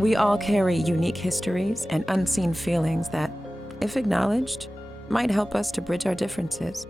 We all carry unique histories and unseen feelings that, if acknowledged, might help us to bridge our differences.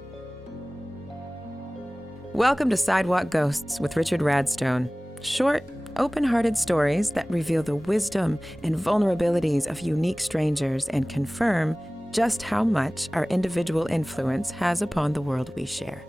Welcome to Sidewalk Ghosts with Richard Radstone. Short, open hearted stories that reveal the wisdom and vulnerabilities of unique strangers and confirm just how much our individual influence has upon the world we share.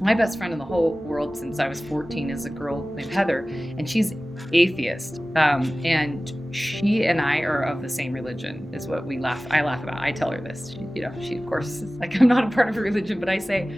My best friend in the whole world since I was 14 is a girl named Heather, and she's atheist. Um, and she and I are of the same religion, is what we laugh. I laugh about. I tell her this. She, you know, she of course is like I'm not a part of a religion, but I say,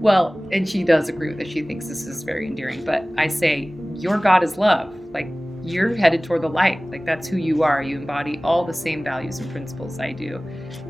well, and she does agree with it. She thinks this is very endearing. But I say, your God is love. Like you're headed toward the light. Like that's who you are. You embody all the same values and principles I do,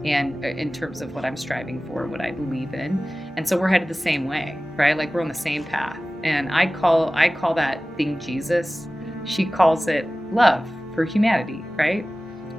and uh, in terms of what I'm striving for, what I believe in, and so we're headed the same way, right? Like we're on the same path. And I call I call that thing Jesus. She calls it love for humanity, right?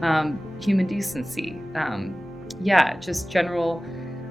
Um, human decency. Um, yeah, just general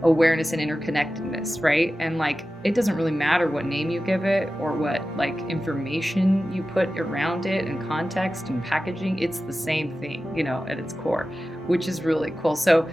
awareness and interconnectedness, right? And like it doesn't really matter what name you give it or what like information you put around it and context and packaging, it's the same thing, you know, at its core, which is really cool. So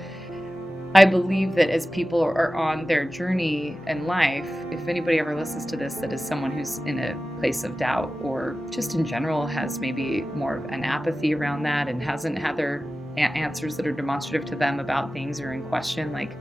I believe that as people are on their journey in life, if anybody ever listens to this that is someone who's in a place of doubt or just in general has maybe more of an apathy around that and hasn't had their answers that are demonstrative to them about things or in question, like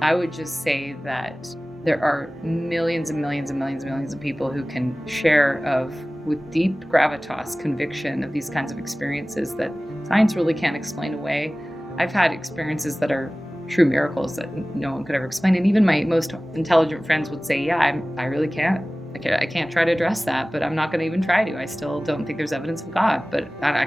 I would just say that there are millions and millions and millions and millions of people who can share of with deep gravitas conviction of these kinds of experiences that science really can't explain away. I've had experiences that are true miracles that no one could ever explain, and even my most intelligent friends would say, "Yeah, I'm, I really can't. I can't, I can't try to address that, but I'm not going to even try to. I still don't think there's evidence of God, but I, I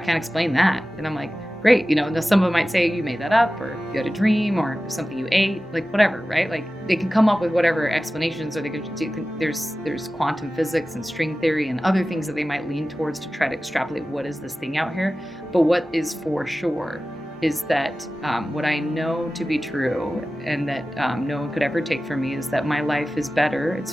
can't explain that." And I'm like, great. You know, now some of them might say you made that up or you had a dream or something you ate, like whatever, right? Like they can come up with whatever explanations or they could do, there's there's quantum physics and string theory and other things that they might lean towards to try to extrapolate what is this thing out here. But what is for sure is that um, what I know to be true and that um, no one could ever take from me is that my life is better. It's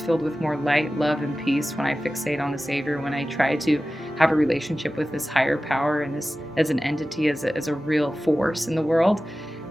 filled with more light, love, and peace when I fixate on the Savior, when I try to have a relationship with this higher power and this as an entity, as a, as a real force in the world,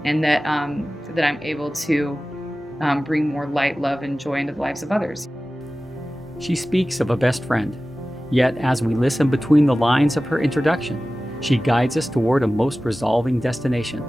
and that um, that I'm able to um, bring more light, love, and joy into the lives of others. She speaks of a best friend, yet as we listen between the lines of her introduction, she guides us toward a most resolving destination,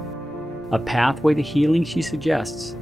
a pathway to healing she suggests,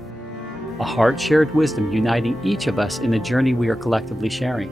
a heart shared wisdom uniting each of us in the journey we are collectively sharing,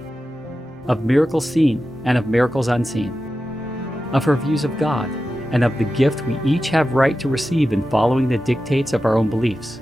of miracles seen and of miracles unseen, of her views of God and of the gift we each have right to receive in following the dictates of our own beliefs.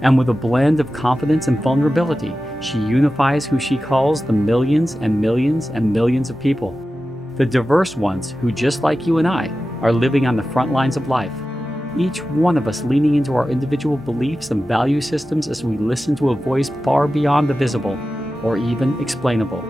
And with a blend of confidence and vulnerability, she unifies who she calls the millions and millions and millions of people the diverse ones who, just like you and I, are living on the front lines of life. Each one of us leaning into our individual beliefs and value systems as we listen to a voice far beyond the visible or even explainable.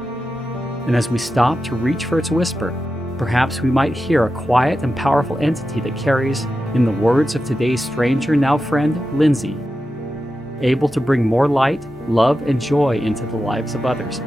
And as we stop to reach for its whisper, perhaps we might hear a quiet and powerful entity that carries, in the words of today's stranger, now friend, Lindsay, able to bring more light, love, and joy into the lives of others.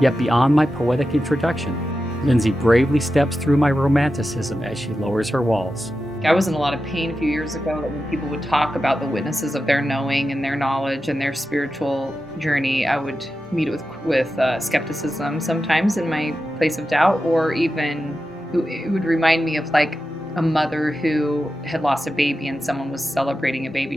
Yet beyond my poetic introduction, Lindsay bravely steps through my romanticism as she lowers her walls. I was in a lot of pain a few years ago when people would talk about the witnesses of their knowing and their knowledge and their spiritual journey. I would meet with with uh, skepticism sometimes in my place of doubt, or even it would remind me of like a mother who had lost a baby and someone was celebrating a baby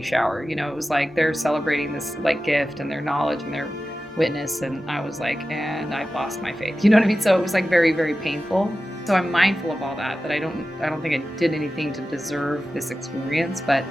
shower. You know, it was like they're celebrating this like gift and their knowledge and their witness and I was like, and I've lost my faith. You know what I mean? So it was like very, very painful. So I'm mindful of all that, that I don't I don't think I did anything to deserve this experience, but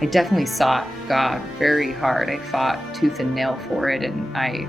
I definitely sought God very hard. I fought tooth and nail for it and I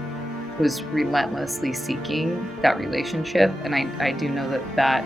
was relentlessly seeking that relationship. And I, I do know that that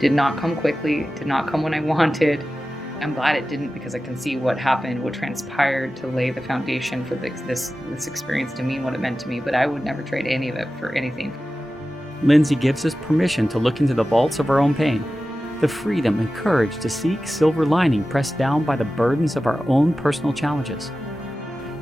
did not come quickly, did not come when I wanted. I'm glad it didn't because I can see what happened, what transpired to lay the foundation for this, this, this experience to mean what it meant to me. But I would never trade any of it for anything. Lindsay gives us permission to look into the vaults of our own pain, the freedom and courage to seek silver lining pressed down by the burdens of our own personal challenges.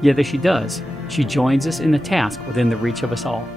Yet as she does, she joins us in the task within the reach of us all.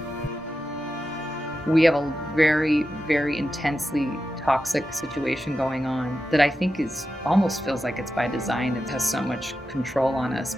We have a very, very intensely toxic situation going on that I think is almost feels like it's by design. It has so much control on us.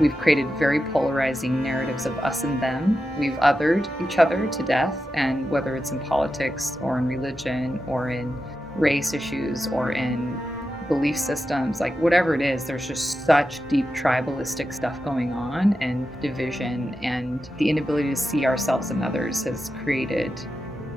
We've created very polarizing narratives of us and them. We've othered each other to death, and whether it's in politics or in religion or in race issues or in belief systems, like whatever it is, there's just such deep tribalistic stuff going on and division, and the inability to see ourselves and others has created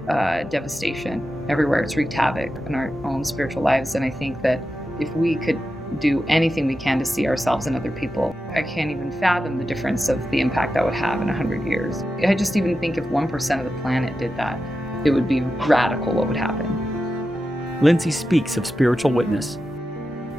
uh, devastation everywhere. It's wreaked havoc in our own spiritual lives. And I think that if we could do anything we can to see ourselves and other people, I can't even fathom the difference of the impact that would have in 100 years. I just even think if 1% of the planet did that, it would be radical what would happen. Lindsay speaks of spiritual witness,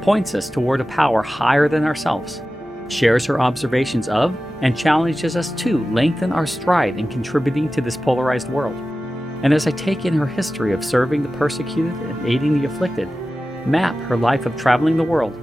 points us toward a power higher than ourselves, shares her observations of, and challenges us to lengthen our stride in contributing to this polarized world. And as I take in her history of serving the persecuted and aiding the afflicted, map her life of traveling the world,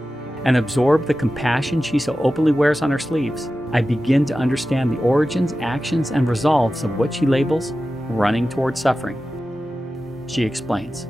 and absorb the compassion she so openly wears on her sleeves, I begin to understand the origins, actions, and resolves of what she labels running towards suffering. She explains.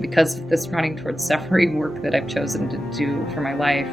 Because of this running towards suffering work that I've chosen to do for my life,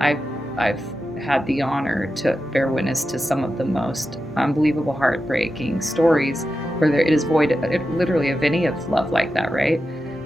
I've, I've had the honor to bear witness to some of the most unbelievable, heartbreaking stories where there, it is void, it, literally, of any of love like that, right?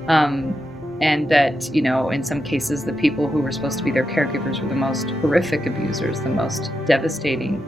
Um, and that you know in some cases the people who were supposed to be their caregivers were the most horrific abusers the most devastating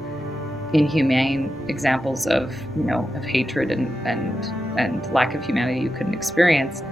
inhumane examples of you know of hatred and and and lack of humanity you couldn't experience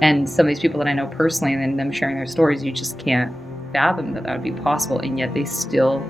and some of these people that i know personally and them sharing their stories you just can't fathom that that would be possible and yet they still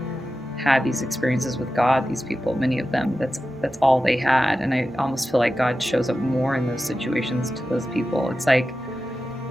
had these experiences with god these people many of them. That's that's all they had and i almost feel like god shows up more in those situations to those people. It's like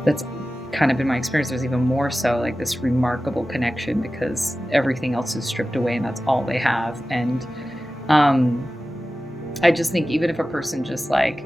that's kind of been my experience. There's even more so like this remarkable connection because everything else is stripped away and that's all they have. And um i just think even if a person just like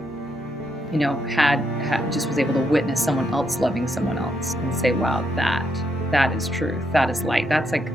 you know had, had just was able to witness someone else loving someone else and say wow that that is truth that is light that's like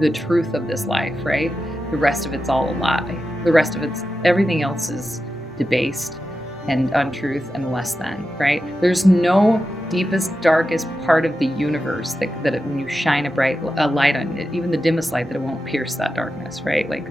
the truth of this life right the rest of it's all a lie the rest of it's everything else is debased and untruth and less than right there's no deepest, darkest part of the universe that, that it, when you shine a bright a light on it, even the dimmest light, that it won't pierce that darkness, right? Like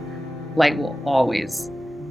light will always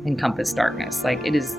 encompass darkness. Like it is,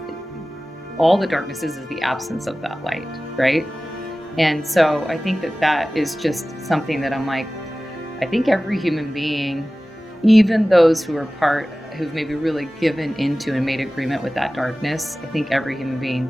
all the darkness is is the absence of that light, right? And so I think that that is just something that I'm like, I think every human being, even those who are part, who've maybe really given into and made agreement with that darkness, I think every human being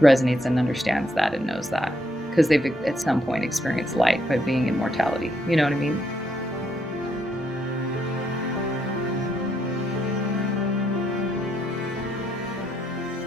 resonates and understands that and knows that because they've at some point experienced light by being in mortality. You know what I mean?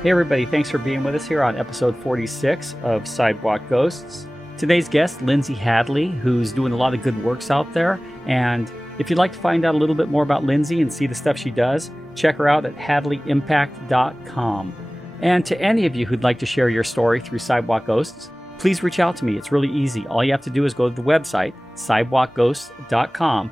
Hey, everybody, thanks for being with us here on episode 46 of Sidewalk Ghosts. Today's guest, Lindsay Hadley, who's doing a lot of good works out there. And if you'd like to find out a little bit more about Lindsay and see the stuff she does, check her out at hadleyimpact.com. And to any of you who'd like to share your story through Sidewalk Ghosts, please reach out to me. It's really easy. All you have to do is go to the website, sidewalkghosts.com,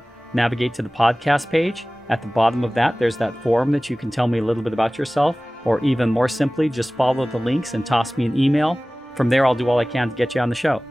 navigate to the podcast page. At the bottom of that, there's that form that you can tell me a little bit about yourself, or even more simply, just follow the links and toss me an email. From there, I'll do all I can to get you on the show.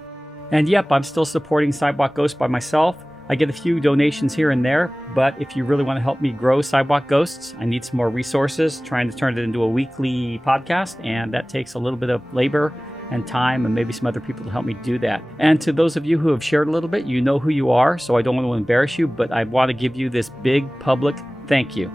And yep, I'm still supporting Sidewalk Ghosts by myself. I get a few donations here and there, but if you really want to help me grow Sidewalk Ghosts, I need some more resources, trying to turn it into a weekly podcast, and that takes a little bit of labor and time and maybe some other people to help me do that. And to those of you who have shared a little bit, you know who you are, so I don't want to embarrass you, but I want to give you this big public thank you.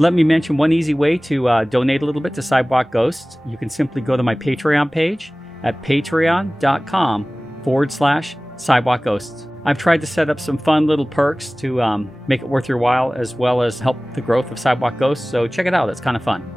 Let me mention one easy way to uh, donate a little bit to Sidewalk Ghosts. You can simply go to my Patreon page at patreon.com forward slash Sidewalk Ghosts. I've tried to set up some fun little perks to um, make it worth your while as well as help the growth of Sidewalk Ghosts, so check it out, it's kind of fun.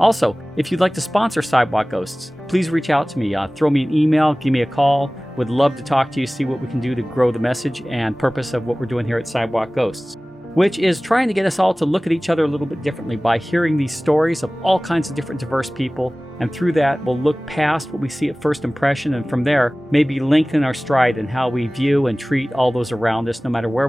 Also, if you'd like to sponsor Sidewalk Ghosts, please reach out to me. Uh, throw me an email, give me a call. Would love to talk to you, see what we can do to grow the message and purpose of what we're doing here at Sidewalk Ghosts. Which is trying to get us all to look at each other a little bit differently by hearing these stories of all kinds of different diverse people. And through that, we'll look past what we see at first impression, and from there, maybe lengthen our stride in how we view and treat all those around us, no matter where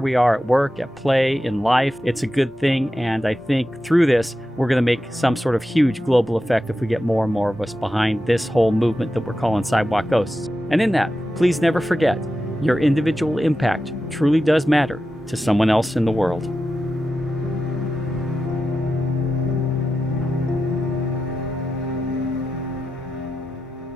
we are at work, at play, in life. It's a good thing. And I think through this, we're going to make some sort of huge global effect if we get more and more of us behind this whole movement that we're calling Sidewalk Ghosts. And in that, please never forget your individual impact truly does matter to someone else in the world.